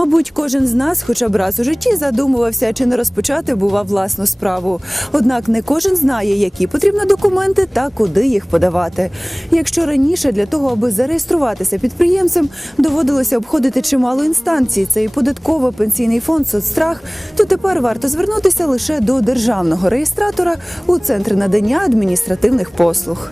Мабуть, кожен з нас, хоча б раз у житті, задумувався, чи не розпочати бува власну справу. Однак не кожен знає, які потрібні документи та куди їх подавати. Якщо раніше для того, аби зареєструватися підприємцем, доводилося обходити чимало інстанцій, це і податково, пенсійний фонд, соцстрах, то тепер варто звернутися лише до державного реєстратора у центр надання адміністративних послуг.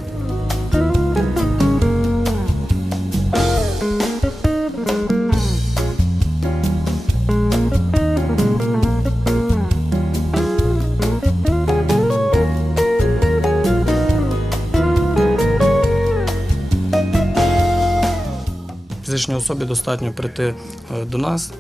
Фізичній особі достатньо прийти е, до нас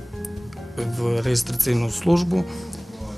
в реєстраційну службу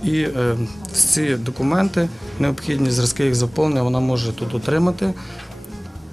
і е, всі документи, необхідні зразки їх заповнення, вона може тут отримати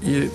і е,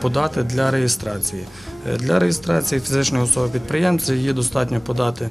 подати для реєстрації. Е, Для реєстрації фізичної особи підприємця її достатньо подати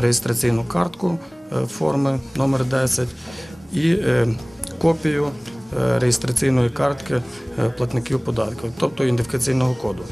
реєстраційну картку е, форми номер 10 і е, копію е, реєстраційної картки е, платників податків, тобто ідентифікаційного коду.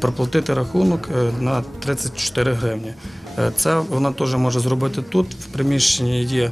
Проплатити рахунок е, на 34 гривні. Е, Це вона теж може зробити тут. В приміщенні є е,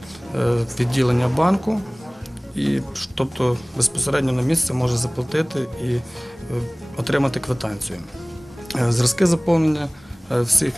відділення банку, і тобто безпосередньо на місце може заплатити і отримати квитанцію. Зразки заповнення всіх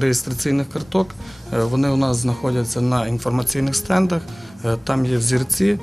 реєстраційних карток вони у нас знаходяться на інформаційних стендах. Там є взірці,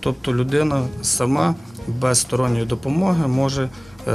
тобто людина сама без сторонньої допомоги може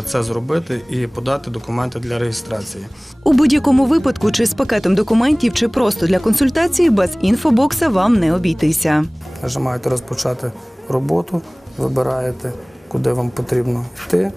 це зробити і подати документи для реєстрації. У будь-якому випадку, чи з пакетом документів, чи просто для консультації, без інфобокса вам не обійтися. Нажимаєте розпочати роботу, вибираєте, куди вам потрібно йти,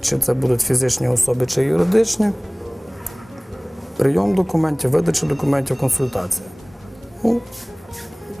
чи це будуть фізичні особи, чи юридичні. Прийом документів, видача документів, консультація. Ну,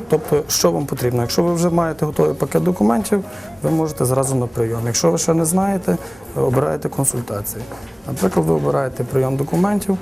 тобто, що вам потрібно? Якщо ви вже маєте готовий пакет документів, ви можете зразу на прийом. Якщо ви ще не знаєте, обираєте консультації. Наприклад, ви обираєте прийом документів,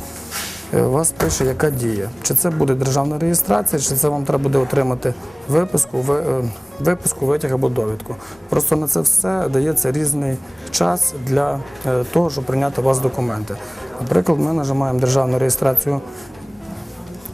е, вас пише, яка дія. Чи це буде державна реєстрація, чи це вам треба буде отримати виписку, е, виписку, витяг або довідку. Просто на це все дається різний час для е, того, щоб прийняти у вас документи. Наприклад, ми нажимаємо державну реєстрацію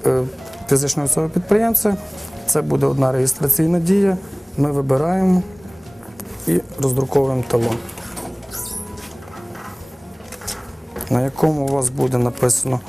е, фізичної особи підприємця. Це буде одна реєстраційна дія. Ми вибираємо і роздруковуємо талон, на якому у вас буде написано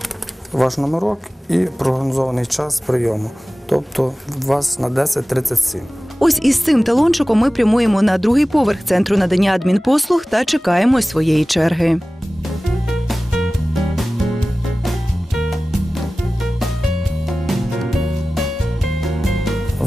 ваш номерок і прогнозований час прийому. Тобто у вас на 10.37. Ось із цим талончиком ми прямуємо на другий поверх центру надання адмінпослуг та чекаємо своєї черги.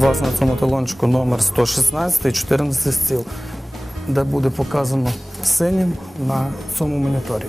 Вас на цьому талончику номер 116 і 14 стіл, де буде показано синім на цьому моніторі.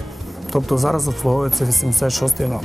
Тобто зараз обслуговується 86 номер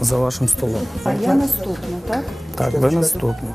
за вашим столом. А я наступна, так? Так, ви наступні.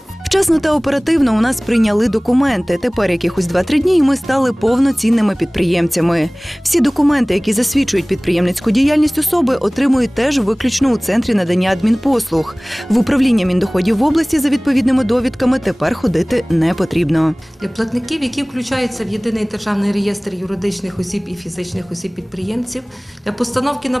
Вчасно та оперативно у нас прийняли документи. Тепер якихось 2-3 дні і ми стали повноцінними підприємцями. Всі документи, які засвідчують підприємницьку діяльність особи, отримують теж виключно у центрі надання адмінпослуг. В управління міндоходів в області за відповідними довідками тепер ходити не потрібно. Для платників, які включаються в єдиний державний реєстр юридичних осіб і фізичних осіб підприємців, для постановки на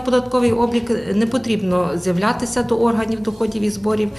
податковий облік не потрібно з'являтися до органів доходів і зборів.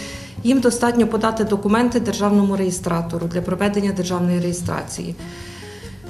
Їм достатньо подати документи державному реєстратору для проведення державної реєстрації.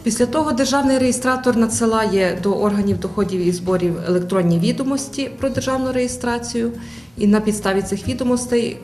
Після того державний реєстратор надсилає до органів доходів і зборів електронні відомості про державну реєстрацію, і на підставі цих відомостей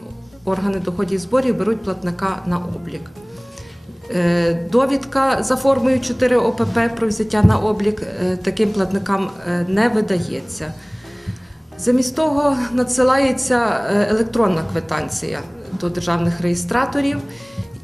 органи доходів і зборів беруть платника на облік. Е, Довідка за формою 4 ОПП про взяття на облік е, таким платникам е, не видається. Замість того надсилається електронна квитанція до державних реєстраторів,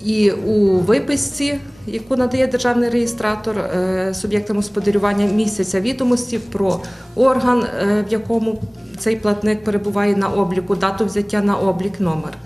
і у виписці, яку надає державний реєстратор е, суб'єктам господарювання, містяться відомості про орган, е, в якому цей платник перебуває на обліку, дату взяття на облік, номер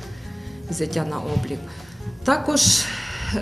взяття на облік. Також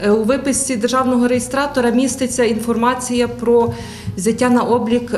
е, у виписці державного реєстратора міститься інформація про взяття на облік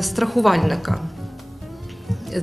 страхувальника.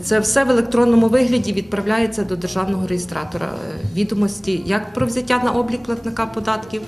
Це все в електронному вигляді відправляється до державного реєстратора. Е, Відомості як про взяття на облік платника податків,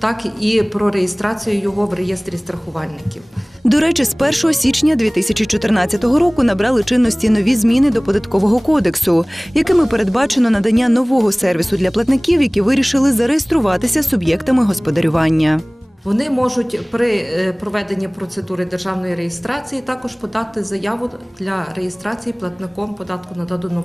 так і про реєстрацію його в реєстрі страхувальників. До речі, з 1 січня 2014 року набрали чинності нові зміни до податкового кодексу, якими передбачено надання нового сервісу для платників, які вирішили зареєструватися суб'єктами господарювання. Вони можуть при е, проведенні процедури державної реєстрації також подати заяву для реєстрації платником податку на додану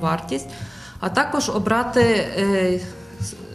вартість, а також обрати е,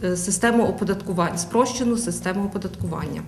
е, систему оподаткування, спрощену систему оподаткування.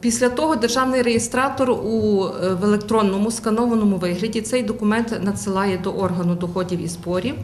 Після того державний реєстратор у в електронному сканованому вигляді цей документ надсилає до органу доходів і зборів.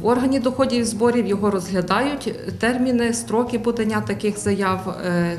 В органі доходів і зборів його розглядають. Терміни, строки подання таких заяв, е,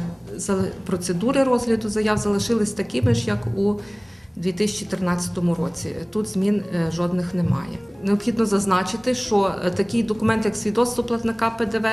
процедури розгляду заяв залишились такими ж, як у 2014 році. Тут змін е, жодних немає. Необхідно зазначити, що е, такий документ, як свідоцтво платника ПДВ,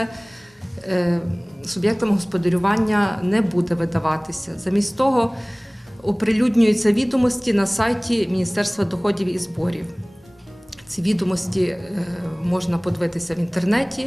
суб'єктам господарювання не буде видаватися. Замість того оприлюднюються відомості на сайті Міністерства доходів і зборів. Ці відомості можна подивитися в інтернеті.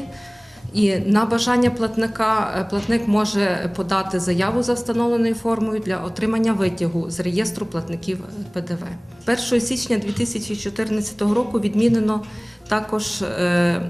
І на бажання платника е, платник може подати заяву за встановленою формою для отримання витягу з реєстру платників ПДВ. 1 січня 2014 року відмінено також е,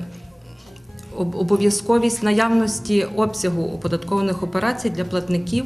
обов'язковість наявності обсягу оподаткованих операцій для платників,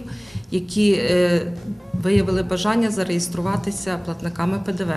які е, виявили бажання зареєструватися платниками ПДВ.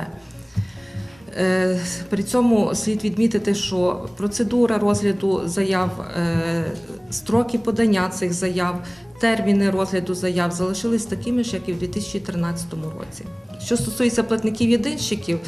Е, При цьому слід відмітити, що процедура розгляду заяв, е, строки подання цих заяв, терміни розгляду заяв залишились такими ж, як і в 2013 році. Що стосується платників-єдинщиків,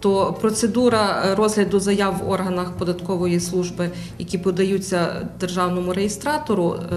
то процедура розгляду заяв в органах податкової служби, які подаються державному реєстратору, е,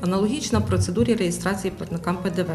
аналогічна процедурі реєстрації платникам ПДВ.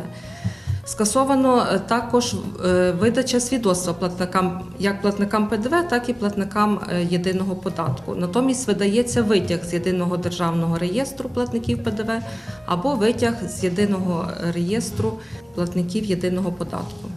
Скасовано е, також е, видача свідоцтва платникам як платникам ПДВ, так і платникам е, єдиного податку. Натомість видається витяг з єдиного державного реєстру платників ПДВ або витяг з єдиного реєстру платників єдиного податку.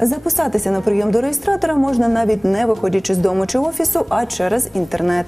Записатися на прийом до реєстратора можна навіть не виходячи з дому чи офісу, а через інтернет.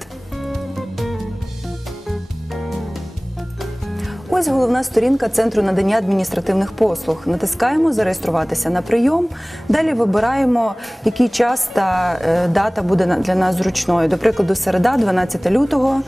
Ось головна сторінка центру надання адміністративних послуг. Натискаємо зареєструватися на прийом. Далі вибираємо, який час та е, дата буде для нас зручною. До прикладу, середа, 12 лютого.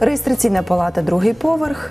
Реєстраційна палата, другий поверх,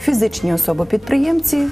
фізичні особи-підприємці,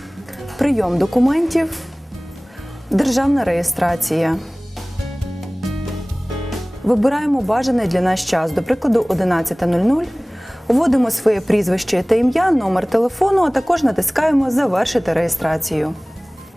прийом документів, державна реєстрація. Вибираємо бажаний для нас час, до прикладу, 11.00. Вводимо своє прізвище та ім'я, номер телефону, а також натискаємо Завершити реєстрацію.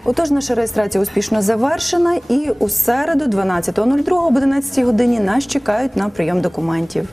Отож, наша реєстрація успішно завершена, і у середу, 12.02 об 11 годині, нас чекають на прийом документів.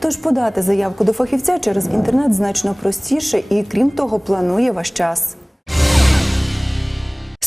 Тож подати заявку до фахівця через інтернет значно простіше і, крім того, планує ваш час.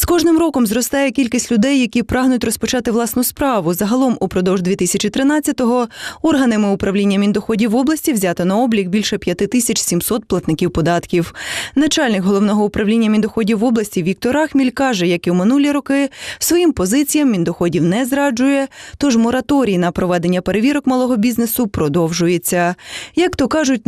Кожним роком зростає кількість людей, які прагнуть розпочати власну справу. Загалом упродовж 2013-го органами управління Міндоходів області взято на облік більше 5700 платників податків. Начальник головного управління Міндоходів області Віктор Ахміль каже, як і в минулі роки, своїм позиціям Міндоходів не зраджує, тож мораторій на проведення перевірок малого бізнесу продовжується. Як то кажуть,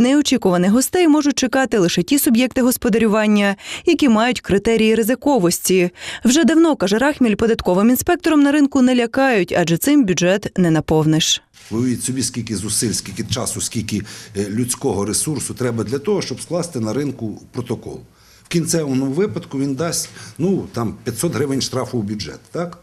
неочікуваних гостей можуть чекати лише ті суб'єкти господарювання, які мають критерії ризиковості. Вже давно, каже Рахміль, податковим інспектором на ринку не лякають, адже цим бюджет не наповниш. Ви уявіть собі, скільки зусиль, скільки часу, скільки е, людського ресурсу треба для того, щоб скласти на ринку протокол. В кінцевому випадку він дасть ну, там, 500 гривень штрафу в бюджет. Так?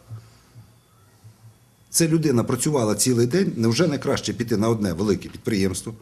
Це людина працювала цілий день. Невже не краще піти на одне велике підприємство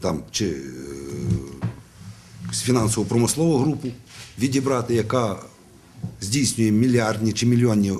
там, чи е, фінансово-промислову групу відібрати, яка здійснює мільярдні чи мільйонні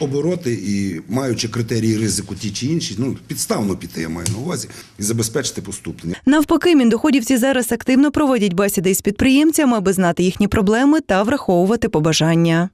обороти і маючи критерії ризику ті чи інші, ну підставно піти, я маю на увазі, і забезпечити поступлення. Навпаки, міндоходівці зараз активно проводять бесіди із підприємцями, аби знати їхні проблеми та враховувати побажання.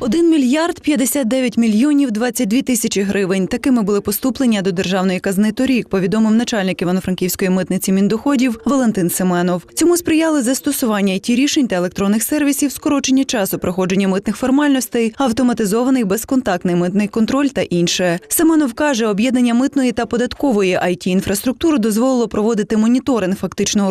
1 мільярд 59 мільйонів 22 тисячі гривень. Такими були поступлення до державної казни торік, повідомив начальник Івано-Франківської митниці міндоходів Валентин Семенов. Цьому сприяли застосування it рішень та електронних сервісів, скорочення часу проходження митних формальностей, автоматизований безконтактний митний контроль та інше. Семенов каже, об'єднання митної та податкової it інфраструктури дозволило проводити моніторинг фактичного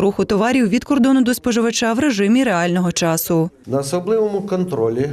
руху товарів від кордону до споживача в режимі реального часу. На особливому контролі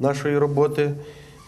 нашої роботи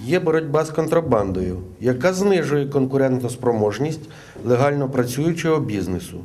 є боротьба з контрабандою, яка знижує конкурентоспроможність легально працюючого бізнесу.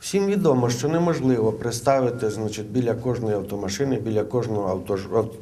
Всім відомо, що неможливо представити значить, біля кожної автомашини, біля кожного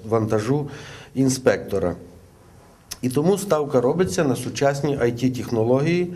вантажу інспектора. І тому ставка робиться на сучасні IT-технології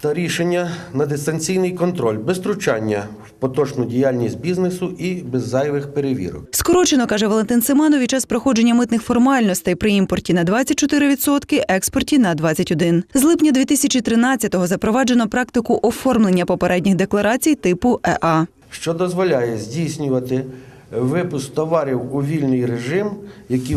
та рішення на дистанційний контроль без втручання в поточну діяльність бізнесу і без зайвих перевірок. Скорочено, каже Валентин Семенов, і час проходження митних формальностей при імпорті на 24%, експорті на 21%. З липня 2013-го запроваджено практику оформлення попередніх декларацій типу ЕА. що дозволяє здійснювати випуск товарів у вільний режим, які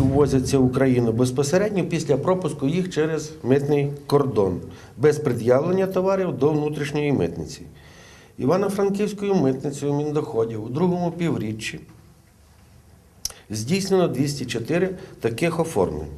ввозяться в Україну безпосередньо після пропуску їх через митний кордон, без пред'явлення товарів до внутрішньої митниці. Івано-Франківською митницею Міндоходів у другому півріччі здійснено 204 таких оформлень.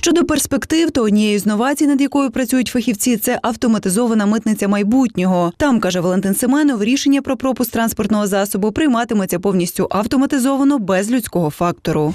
Щодо перспектив, то однією з новацій, над якою працюють фахівці, це автоматизована митниця майбутнього. Там каже Валентин Семенов, рішення про пропуск транспортного засобу прийматиметься повністю автоматизовано без людського фактору.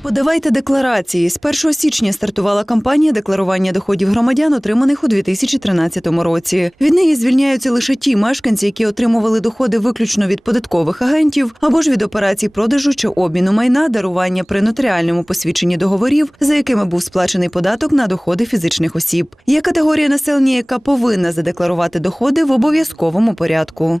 Подавайте декларації. З 1 січня стартувала кампанія декларування доходів громадян, отриманих у 2013 році. Від неї звільняються лише ті мешканці, які отримували доходи виключно від податкових агентів або ж від операцій продажу чи обміну майна, дарування при нотаріальному посвідченні договорів, за якими був сплачений податок на доходи фізичних осіб. Є категорія населення, яка повинна задекларувати доходи в обов'язковому порядку.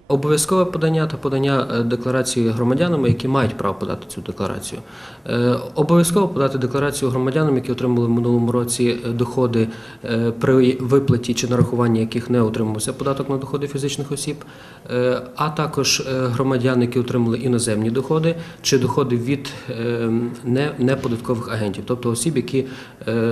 Обов'язкове подання та подання е, декларації громадянам, які мають право подати цю декларацію. Обов'язково подати декларацію громадянам, які отримали в минулому році е, доходи, е, при виплаті чи нарахуванні яких не отримувався податок на доходи фізичних осіб, Е, а також громадян, які отримали іноземні доходи чи доходи від е, неподаткових агентів, тобто осіб, які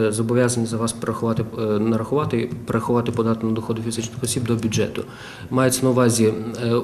зобов'язані за вас перерахувати, нарахувати перерахувати податок на доходи фізичних осіб до бюджету. Мається на увазі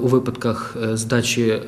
у випадках здачі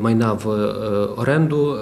майна в оренду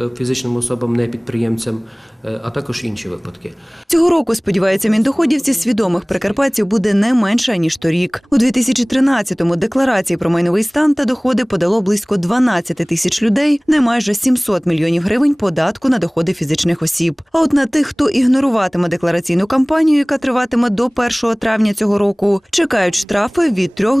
фізичним особам, не підприємцям, е, а також інші випадки. Цього року, сподівається, міндоходівці свідомих прикарпатців буде не менше ніж торік. У 2013-му декларації про майновий стан та доходи подало близько 12 тисяч людей, не майже 700 мільйонів гривень податку на доходи фізичних осіб. А от на тих, хто ігноруватиме деклараційну кампанію, яка триватиме до 1 травня цього року, чекають штрафи від 3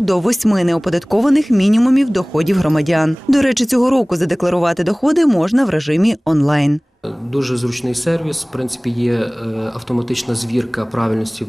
до 8 неоподаткованих мінімумів доходів громадян. До речі, цього року задекларувати доходи можна в режимі онлайн. Дуже зручний сервіс. В принципі, є е, автоматична звірка правильності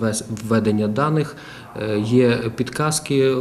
введення даних, е, є підказки,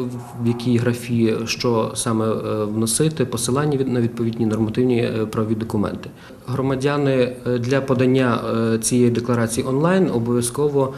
в якій графі що саме е, вносити, посилання на відповідні нормативні правові документи. Громадяни для подання цієї декларації онлайн обов'язково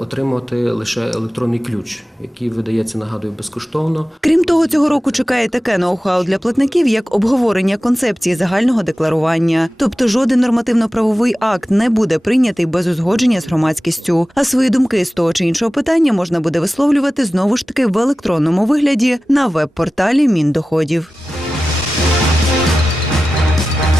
отримувати лише електронний ключ, який видається, нагадую, безкоштовно. Крім того, цього року чекає таке ноу-хау для платників, як обговорення концепції загального декларування. Тобто жоден нормативно-правовий акт не буде прийнятий без узгодження з громадськістю. А свої думки з того чи іншого питання можна буде висловлювати знову ж таки в електронному вигляді на веб-порталі Міндоходів.